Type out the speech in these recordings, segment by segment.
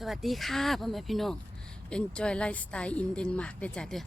สวัสดีค่ะพ่อแม่พี่น้อง Enjoy Lifestyle in Denmark เด้จ้ะเด้อ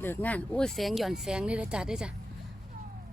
เลิกงานโอ้ยแสงหย่อนแสงนี่เด้จ้ะเด้จ้ะ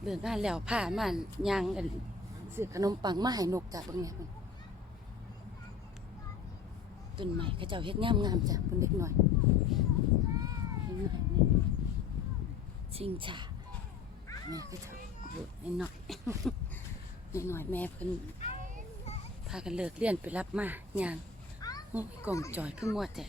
เลิกงานแล้วผ้ามันยางกันซื้อขนมปังมาให้นกจ้ะเบิ่งเนี่ยต้นใหม่เขาเจ้าเฮ็ดงามงามจ้ะเพิ่นเด็กหน่อยชิงชาแม่เขาเจ้าเฮ็ดหน่อยหน่อยแม่เพิ่นพากันเลิกเรียนไปรับมายาง อ้ยกล่องจอยขึ้นมวดแต่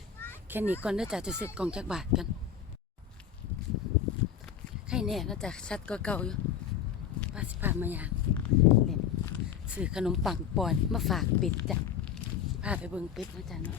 แค่นี้ก่อนเด้อจ้ะจะเสร็จกล่องจักบาทกันใครแน่แล้วจ้ะชัดก็เก่าอยู่ว่าสิพามาอย่างเล่นซื้อขนมปังปอนมาฝากเป็ดจ้ะพาไปเบิ่งเป็ดมาจ้ะเนาะ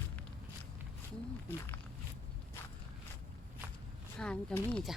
ห่านก็มีจ้ะ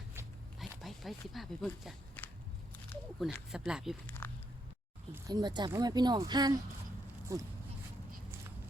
ไปไปไปสิพาไปเบิ่งจ้ะโอ้คุณน่ะสับหลาบอยู่เห็นบ่จ้ะพ่อแม่พี่น้องห่านคุณ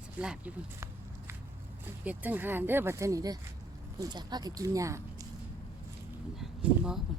สับหลาบอยู่คุณ เป็ดทั้งหานเด้อบัดเทนี้เด้อคุณจะพากันกินหญ้าเห็นบ่คุณ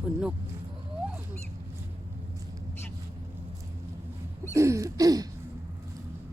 คุณนก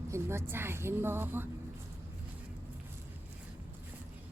เห็นบ่จ้าเห็นบ่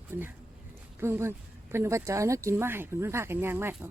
คุณน่ะเพิ่งเพิ่งเพิ่นว่าจอยเนาะกินมาให้คุณเพิ่นพากันย่างมาเอา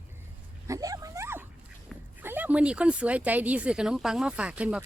มาแล้วมาแล้วมาแล้วมือนี้คนสวยใจดีซื้อขนมปังมาฝากเห็นบ่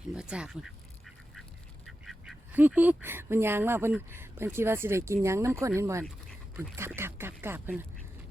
เห็นบ่จ้าคุณ มันยางมากเพิ่นเพิ่นคิดว่าสิได้กินยังน้ำข้นเห็นบ่อนเพิ่นกลับกลับกลับกลับเพิ่น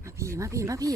มาพี่มาพี่มาพี่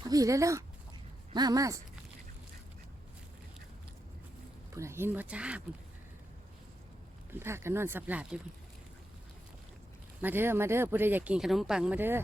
มาพี่เร็วๆมามาเพิ่นเห็นบ่จ้าเพิ่นเพิ่นพากันนอนสับหลาบอยู่เพิ่นมาเด้อมาเด้อผู้ใดอยากกินขนมปังมาเด้อ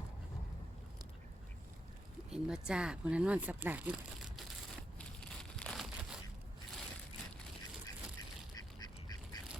เห็นบ่จ้าเพิ่นน่ะนอนสับหลาบอยู่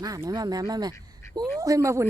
มาแม่มาแม่มาแม่โอ้เห็นมาพุ่น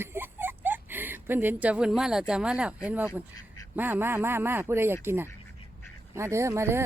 เพิ่นเห็นจะพุ่นมาแล้วจะมาแล้วเห็นมาพุ่นมามามามาผู้ใดอยากกินอะ มาเด้อมาเด้อ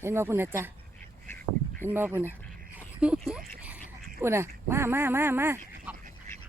เห็นมาพุ่นนะจ๊ะเห็นมาพุ่นนะพุ่นน่ะมามามามา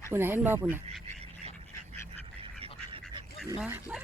พุ่นน่ะเห็นบ่พุ่นนะมามา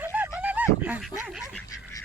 มา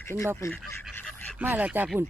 เห็นบ่พุ่นมาแล้วจ้ะพุ่น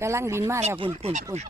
กำลังบินมาแล้วพุ่นพุ่นพุ่น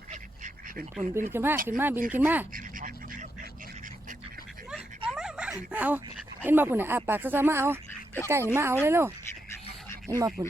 พุ่นพุ่นบินขึ้นมาขึ้นมาบินขึ้นมา เอาเห็นบ่ปุ่นอะอาปากซะมาเอาใกล้ๆนี่มาเอาเลยลูกเห็นบ่ปุ่น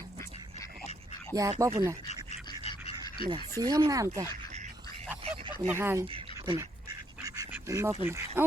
อยากบ่ปุ่นน่ะนี่น่ะสีงามๆจ้ะปุ่นน่ะหานปุ่นเห็นบ่ปุ่นเอา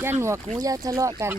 อย่าหนวกหูอย่าทะเลาะกัน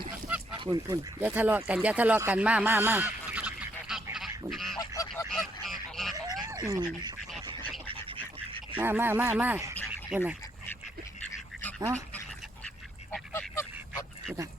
ปุ่นปุ่นอย่าทะเลาะกันอย่าทะเลาะกันมามามาปุ่นอืมมามามามาปุ่นน่ะ เอาดูกัน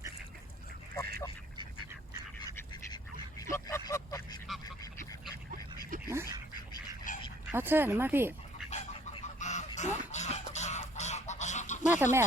เอาเชิญมาพี่ มากับแม่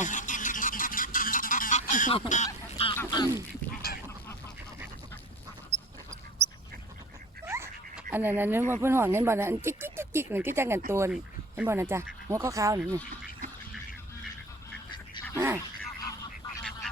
อันนั้นอันนั้นว่าเพิ่นห่วงเห็นบ่นะอันจิ๊กจิ๊กจิ๊กจิ๊กเหมือนก็จังกันตัวเห็นบ่นะจ๊ะหัวขาวๆนี่นี่ มา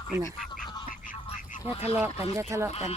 คุณน่ะอย่าทะเลาะกันอย่าทะเลาะกัน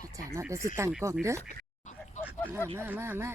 อาจารย์เนาะเดี๋ยวสิตั้งกล้องเด้อ มามามามา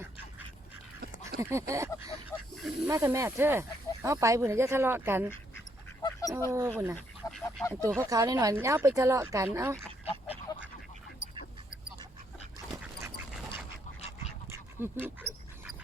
มากับแม่เธอเอาไปบุญนะอย่าทะเลาะกันโอ้บุญนะตัวขาวๆนิดหน่อยๆเอาไปทะเลาะกันเอา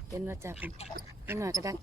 เป็นว่าจับนิ ดหน่อยก็ดัง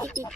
อีก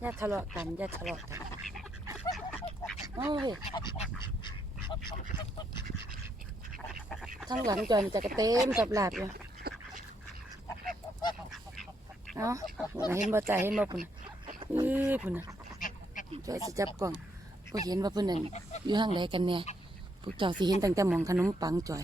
อย่าทะเลาะกันอย่าทะเลาะกันโอ้ยข้งหลังจอนจะกระเต็มกับหลาบอยู่ เอาเห็นบ่จ่าเห็นบ่พุ่นะเอ้ยพุ่นน่ะจอยสิจับกล่องก็เห็นว่าเพิ่นนั่นอยู่ห้างใดกันแน่พวกเจ้าสิเห็นตั้งแต่หมองขนมปังจอย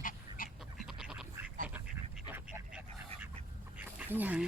เป็นยัง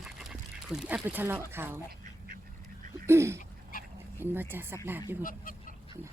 พุ่นเอาไปทะเลาะเขา เห็นบ่จ่าสับหลาบอยู่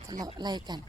ทะเลาะไล่กัน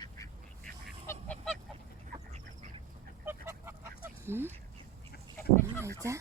หืมไหนจ๊ะ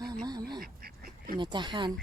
มามามาเป็นอาจารย์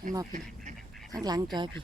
มันมาเป็นข้างหลังจอยพี่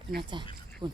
เป็นอาจารย์คุณ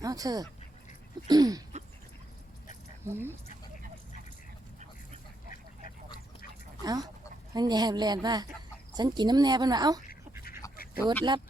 เอาเธอหืมเอามันแย่แลนว่าฉันกินน้ำแน่เพิ่นว่าเอ้าตรวจรับ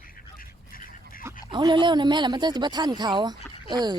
เอาเร็วๆนะแม่และมันจะมาท่านเขา เออ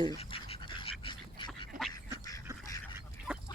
หืม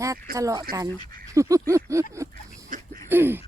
ญาติทะเลาะกัน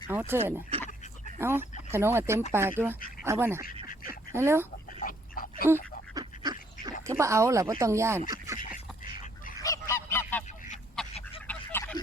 เอาเถอะนะเอาขนมอะเต็มปากด้วยเอาบ้าน่ะเร็วๆก็บ่เอาหรอบ่าต้องย่าน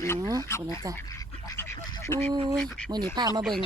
อืมคุณนะจ๊ะอุ้ยมือนี้พามาเบิ่ง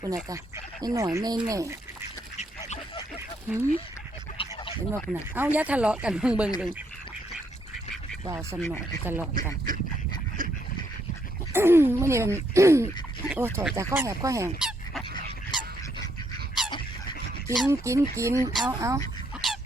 คุณนะจ๊ะนี่หน่อยแน่ๆหืมเห็นว่าคุณน่ะเอาอย่าทะเลาะกันเบิ่งเบิ่งเบิ่ง ว่าวสนหน่อยไปทะเลาะกันมื่อนี้มันโอ้ถอดจากข้อแหบข้อแหงกินกินกินเอาเอา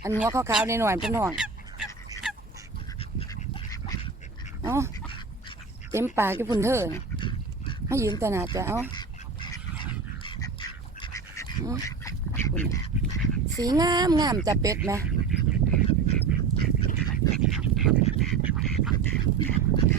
อันหัวขาวๆในหน่อยเป็นห่วงเอาเต็มปากที่พุ่นเธอน่ะให้ยืนตาหนาจะเอาสีงามงามจะเป็ดไหม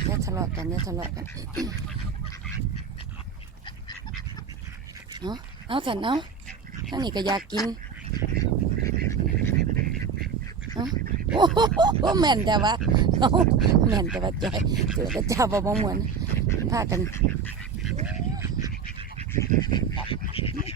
อย่าทะเลาะ กันอย่าทะเลาะกันเอาเอาสันเอาท่านนี่ก็อยากกินเอาโอ้โหแม่นแต่ว่าเอาแม่นแต่ว่าจอยเจอแต่เจ้าบบ่เหมือนพากัน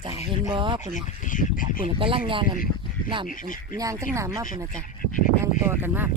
จ่าเห็นบ่คุณน่ะคุณน่ะก็ลังยางกันน้ำยางทั้งน้ำมากคุณนะจ้ะยางตัวกันมาก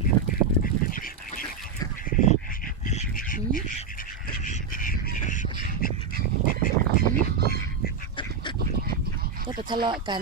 จะไปทะเลาะกัน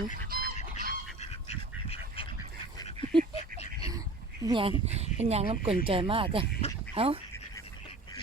ยังเป็นยังน้ำกลนใจมากจ้ะเอา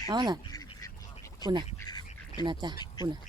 เอาน่ะคุณน่ะคุณน่ะจ้ะคุณน่ะ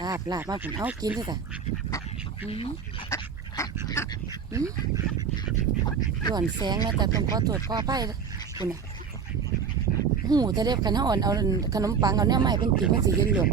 ลาบลาบมาผมเอากินสิจ้ะอืมอืมหย่อนแสงนะแต่ตรงข้อตรวจข้อไผ่คุณน่ะ หูจะเรียบขนมอ่อนเอาขนมปังเอาเนื้อไม้เป็นปีกมันสีเย็นเหลือง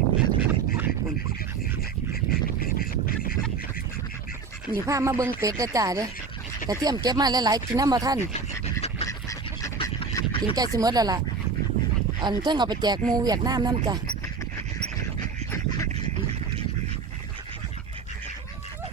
คุณนี่พามาเบิ่งเป็ดกระจ่าเด้อกระเทียมเก็บมาหลายๆกินน้ำมาท่านกินใกล้สิมดแล้วล่ะอันเพิ่งเอาไปแจกมูเวียดนามน้ำจ้ะ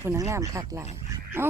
คุณงามคักหลาย เอ้า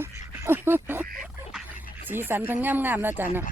สีสันพิ่นงามงามๆแล้วจ้ะเนาะ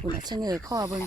คุณน่ะชะเง้อข้อเบิ่ง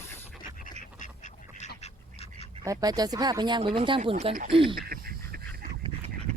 ไปไปเจ้าสิพาพไปย่างไปเบิ่งทางปุ่นกัน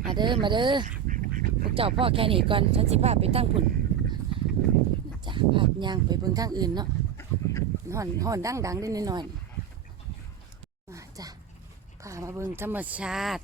มาเด้อมาเด้อพวกเจ้าพ่อแค่นี้ก่อนฉันสิพาพไปตั้งพุ่นจ้ะภาพยางไปเบิ่งทางอื่นเนาะห่อนห่อนดังดังได้นิดหน่อยมาจ้ะพามาเบิ่งธรรมชาติ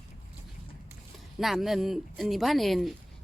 น้ำนั่นอันนี้บ้านเอง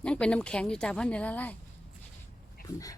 ยังเป็นน้ำแข็งอยู่จ้าบ้านเนละลายพุ่นน่ะ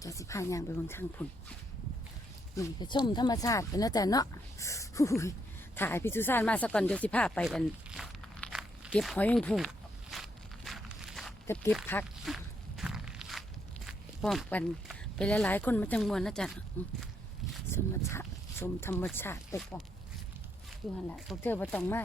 เจ้าสิพายางไปเบิ่งทางพุ่น นี่ไปชมธรรมชาติเป็นแล้วแต่เนาะถ่ายพิซุซานมาสักก่อนเดี๋ยวสิพาไปกัน เก็บหอยแมงภูกับเก็บพักพร้อมกันไปหลายๆ คนมาจังมวนนะจ๊ะอืมสมชาติสมธรรมชาติไปก่อนดูหันหละพวกเธอมาต้องมา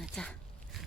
นะจ๊ะ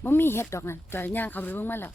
มันมีเห็ดดอกนั่นจอยย่างเขาไปเบิ่งมาแล้ว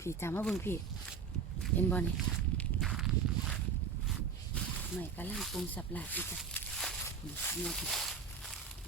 พี่จามาเบิ่งพี่เห็นบอลนี่ ใหม่กำลังปรุงสับหลาดพี่จ้ะนี่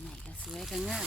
ใหม่ก็สวยก็งาม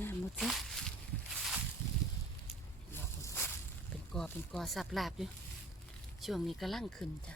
งามหมดจ้ะเป็นกอเป็นกอสับหลาบอยู่ช่วงนี้กำลังขึ้นจ้ะ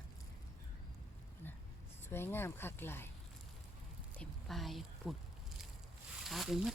สวยงามคักหลาย เต็มปลายปุ่นขาไปมด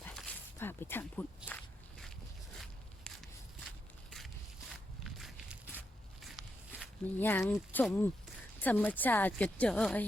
ไปพาไป ทางพุ่นมันยังชมธรรมชาติกระจอย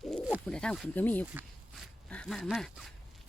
โอ้คุณทางคุณก็มีอยู่มามามา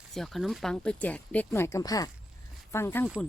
เสี่ยวขนมปังไปแจกเด็กหน่อยกำพร้าฟังทั้งคุณ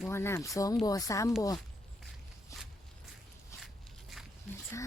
บ่อน้ำสองบ่อสามบ่อจ้า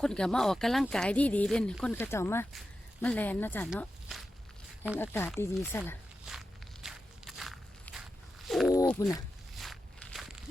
คนก็มาออกกำลังกายดีดีๆเด่นคนก็เจ้ามามาแลนนะจ้ะเนาะแห่งอากาศดีๆซะละโอ้พุ่นน่ะ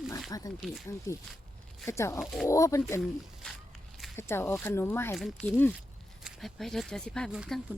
มาพาทั้งปีทั้งปีเขาเจ้าเอาโอ้เป็นกันเขาเจ้าเอาขนมมาให้มันกิน ไปไปเดี๋ยวจะสิพาไปเบิ่งทั้งพุ่น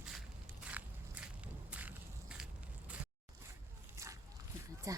จ้ะ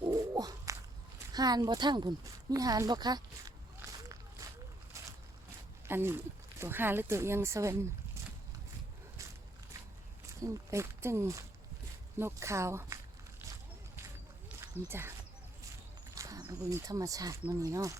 โอ้หานบ่ทั้งพุ่นมีหานบ่คะ อันตัวหานหรือตัวเอียงสเวนจึงเป็ดจึงนกเขานี่จ้ะพามาบิ่งธรรมชาติมันนี่เนาะ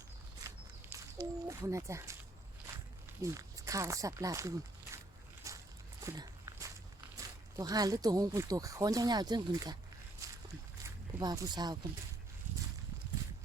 โอ้พุ่นนะจ๊ะดินขาวสับลาบอยู่พุ่นพุ่นะตัวห่านหรือตัวหงส์พุ่นตัวค้อนยาวๆจึงพุ่นจ้ะผู้บ่าวผู้สาวพุ่น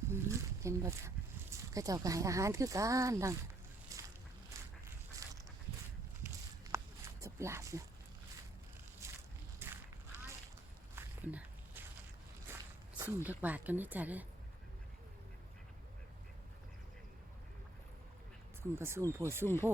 อืมเห็นบ่จ้ะกระเจ้าก็ให้อาหารคือกันดังสับ ลาบเนี่ยพุ่นนะซุ่มจักบาทกันนะจ๊ะเด้อซุ่มก็ซุ่มโพซุ่มโพ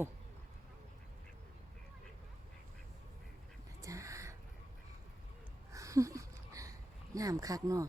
นะจ๊ะงามคักเนาะ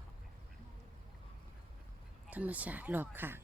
ธรรมชาติรอบข้าง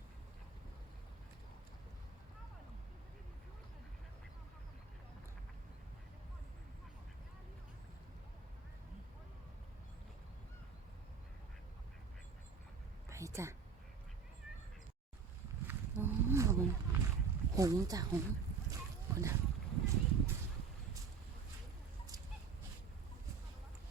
ไปจ้ะอ๋อเอาเบิ่ง หงส์จ้ะหงส์คนน่ะ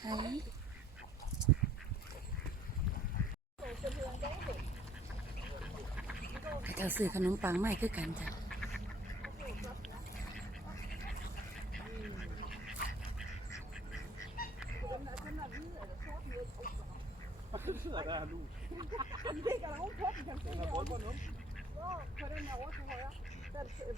ไอ้ให้เจะซื้อขนมปังไม่คือกันจ้ะ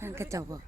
ท่านกระเจ้าบอก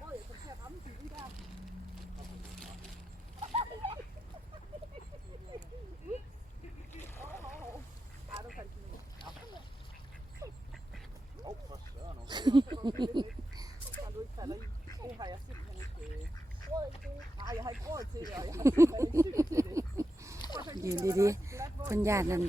ยืนดีๆคน ญาตินั่น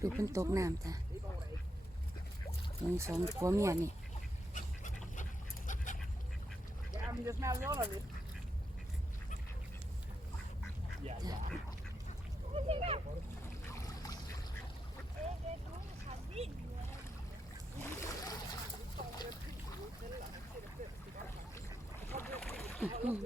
ดูเพิ่นตกน้ำจ้ะยังสองผัวเมียนี่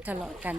ทะเลาะกัน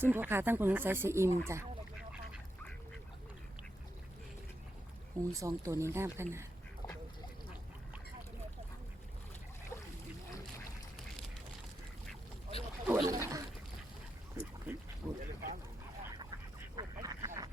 ซึ่งพ่อค้าตั้งคนใส่สีอิมจ้ะหงสองตัวนี้งามขนาดปวดละ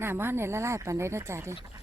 น้าว่าเนี่ยละลายปันได้นะจ๊ะเด้อ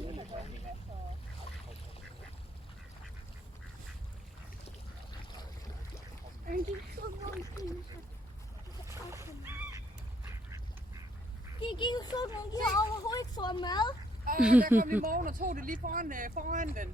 Gik ikke så nogle dyr overhovedet ikke fået mad? Og der kom i morgen og tog det lige foran, øh, foran den.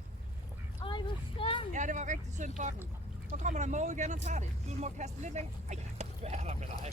Ej, hvor skønt. Ja, det var rigtig synd for den. Så kommer der måge igen og tager det. Du må kaste lidt længere. Ej, hvad er der med dig?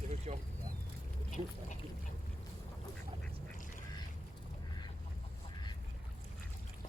det er sjovt.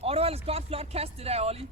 Og det var ellers godt flot kast det der, Olli.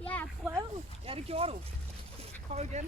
Ja, prøver. Ja, det gjorde du. Prøv igen.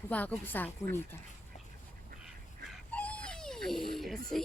ผู้บ่าวกับผู้สาวคู่นี้จ้ะเอ้ยว่าสิ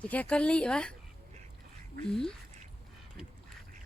จะแค่ก้อนลี่วะหืม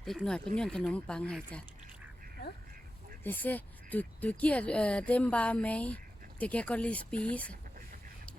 เด็กหน่อยเป็นโยนขนมปังให้จ้ะ Det ser, du, du giver øh, dem bare med. Det kan jeg godt lige spise.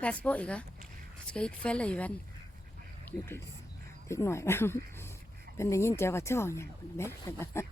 Pas på, ikke? Du skal ikke falde i vand. Nu bliver det det er ikke nøje. Men det er en, der var til vognen. Med. อัน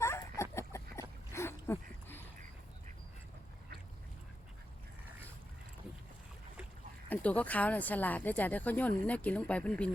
ตัวก็ขาวน่ะฉลาดได้อจ้ะได้เขาโย่นแนวกินลงไปเป็นบิน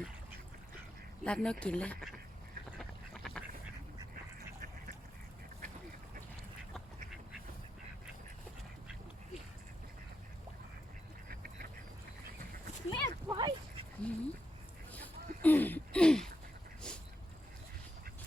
รัดแนวกินเลย Mer baj.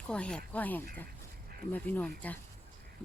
ข้อแหบข้อแห้งจ้ะพ่อแม่พี่น้องจ้ะ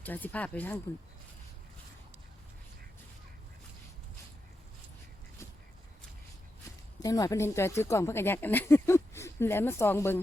จอยสิพาไปทางคุณังหน่อยเพิ่นเห็นจอยซื้อกล่องเพิ่นก็อยากกันนะแล้วมาซองเบิง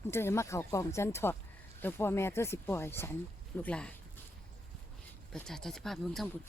มันจะมาเขากล่องฉันถอดเดี๋ยวพ่อแม่เธอสิปล่อยฉันลูกหลานปจ้ะจอยสิพาไปเบิ่งทางบุญ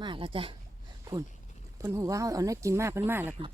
มาแล้วจ้ะคุณคุณหูว่าเขาเอาเนื้อกินมากเป็นมาแล้วคุณ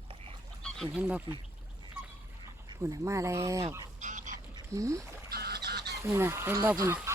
คุณเห็นบ่คุณคุณน่ะมาแล้วนี่นะเห็นบ่คุณน่ะ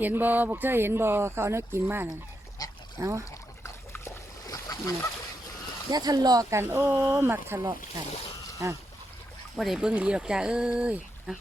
เห็นบ่พวกเธอเห็นบ่เขาเอาเนื้อกินมากนะเอาอย่าทะเลาะกัน โอ้มักทะเลาะกันอะว่าได้เบิ่งดีหรอกจ้าเอ้ยเอา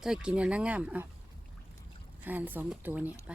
เธอกินเนี่ยนางงามเอาหานสองตัวเนี่ยไป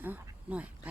เอาหน่อยไป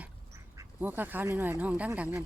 หัวขาวๆหน่อยๆห้องดังๆกัน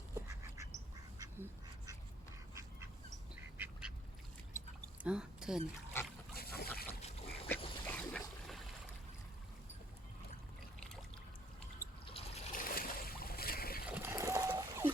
เอาเทิน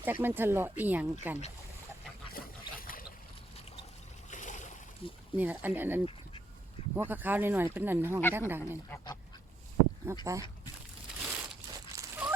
จักมันทะเลาะอีหยังกัน นี่แหละอันอันอันหัวขาวๆหน่อยๆเป็นอันห้องดังๆเนี่ยเอาไป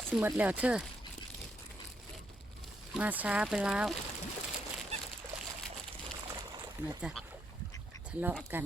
สมดแล้วเธอ มาช้าไปแล้วนะจ๊ะทะเลาะกัน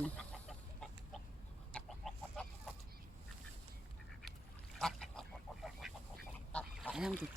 ไปทำดิ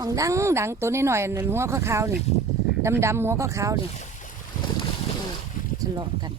อองดังดังตัวนี้หน่อยๆนั่นหัวขาวๆนี่ดำดำหัวขาวๆนี่ทะเลาะกัน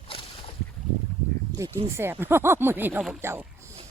เด็กกินแสบมือนี้เราพวกเจ้า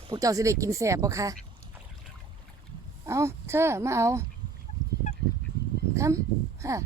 พวกเจ้าสิเด็กกินแสบปะคะเอาเธอมาเอาคำฮะ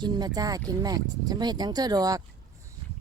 กินแม่จ้า กินแม่ฉันไม่เห็นยังเธอดอก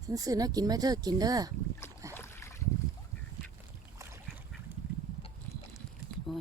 ฉันซื้อเนื้อกินไม่เธอกินเด้อ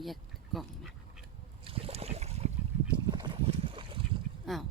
ยดกล่องนะ อ้าว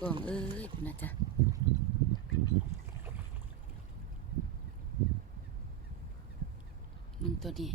กล่องเอ้ยพุ่นนะจ๊ะมัน ตัวนี้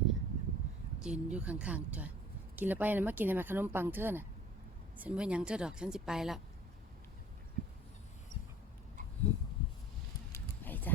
ยืนอยู่ข้างๆจอย กินแล้วไปนะมากินทำไมขนมปังเธอน่ะ ฉันไม่ยังเธอดอกฉันสิไปแล้วไปจ้ะ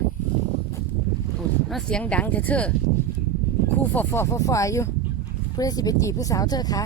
โอ้ยน่าเสียงดังแต่เธอครู่ฟอฟอฟอฟออยู่ผู้ใดสิไปจีบผู้สาวเธอคะ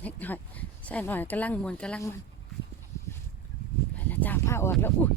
เล็กหน่อยใส่หน่อยกำลังมวนกำลังมันไปแล้วจ้าผ้าออกแล้วอุ้ย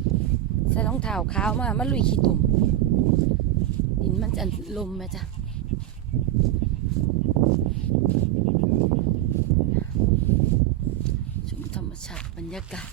ใส่รองเท้าขาวมามาลุยขี้ตุ่มดินมันจะ ลมไหมจ้ะชมธรรมชาติบรรยากาศ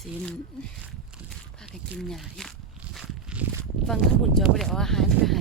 สินพากันกินหยายฟังข้างบุญจอบ่ได้เอาอาหารไปให้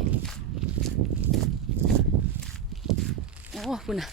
โอ้คุณอะ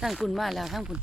ทั้งคุณมาแล้วทั้งคุณ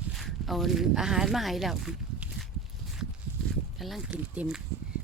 เอาอาหารมาให้แล้วกำลังกินเต็ม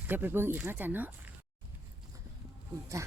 เดี๋ยวไปเบิ่งอีกนะจ๊ะเนาะ จ้ะ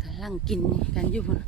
กำลังกินกันอยู่พุ่น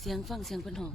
เสียงฟังเสียงเป็นห้อง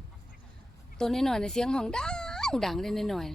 ตัวน้อยในเสียงห้องดังดังเลยน้อย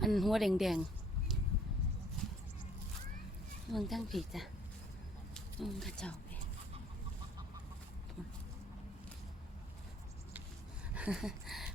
อันหัวแดงๆเบิ่งทั้งผีจ้ะอืมเข้าเจ้าไป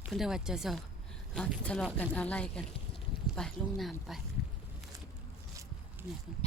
พพิ่นได้ว่าจะจะเอาทะเลาะกันเอาไล่กัน ไปลงน้ำไป นี่ยเพิ่น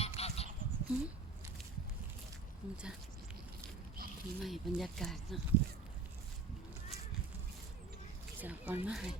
มึงจ้ะที่ใหม่บรรยากาศเนาะจะก่อนมาให้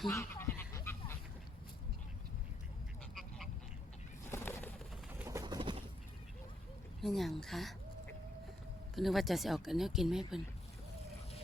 เป็นหยังคะก็ นึกว่าจะเสิเออกกันเนื้อกินไหมเพิ่น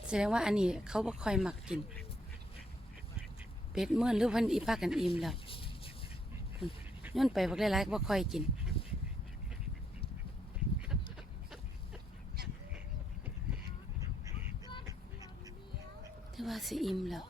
แสดงว่าอันนี้เขาบ่ค่อยมักกิน เป็ดเมื่อนหรือเพิ่นอีพากันอิ่มแล้วเพิ่นย้อนไปบักหลายๆบ่ค่อยกินแต่ว่าสิอิ่มแล้ว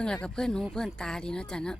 บิ่งแล้วก็เพื่อนหูเพื่อนตาดีเนาะจ้ะเนาะ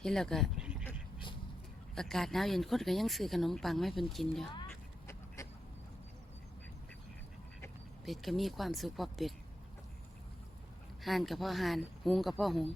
เห็นแล้วก็อากาศหนาวเย็นคนก็ยังซื้อขนมปังไม่เพิ่นกินอยู่เป็ดก็มีความสุขพราะเป็ดหานกับพ่อหานหุงกับพ่อหุง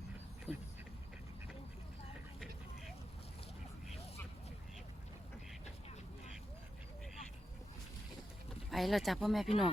ไปแล้วจ้ะพ่อแม่พี่น้อง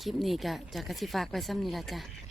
คลิปนี้ก็จะกระสิฝากไว้ซ้ำนี่ละจ้ะ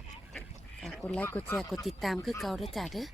ฝากกดไลค์กดแชร์กดติดตามคือเก่าด้วยจ้ะเด้อ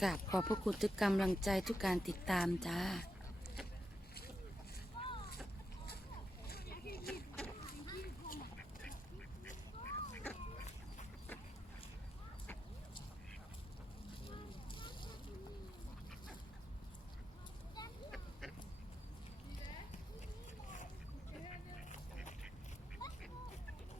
กราบขอบพระคุณทุกกำลังใจทุกการติดตามจ้า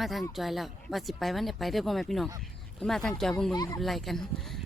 มาทางจอยแล้วว่าสิไปวันไหนไปเด้อพ่อแม่พี่น้องเพิ่นมาทางจอยเบิ่งเบิ่งไล่กัน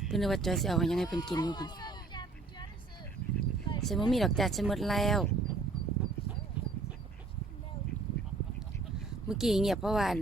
เพิ่นนึกว่าจอยสิเอาให้ยังไงเพิ่นกินอยู่เพิ่นฉันบ่มีดอกจ้าฉันหมดแล้ว เมื่อกี้เงียบเพราะว่าอัน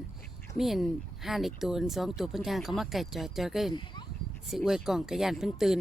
มีเห็นห่านอีกตัวสองตัวเพิ่นย่างเขามาไก่จอยจอยก็เห็นสิอวยกล่องกระยานเพิ่นตื่น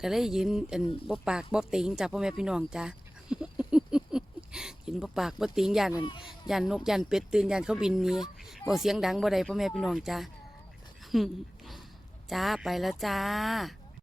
ก็เลยยืนอันบ่ปากบ่ติงจ้าพ่อแม่พี่น้องจ้า ยินบ่ปากบ่ติงยานนั่นยานนกยานเป็ดตื่นยานเขาบินหนี้บ่เสียงดังบ่ใดพ่อแม่พี่น้องจ้าจ้าไปแล้วจ้า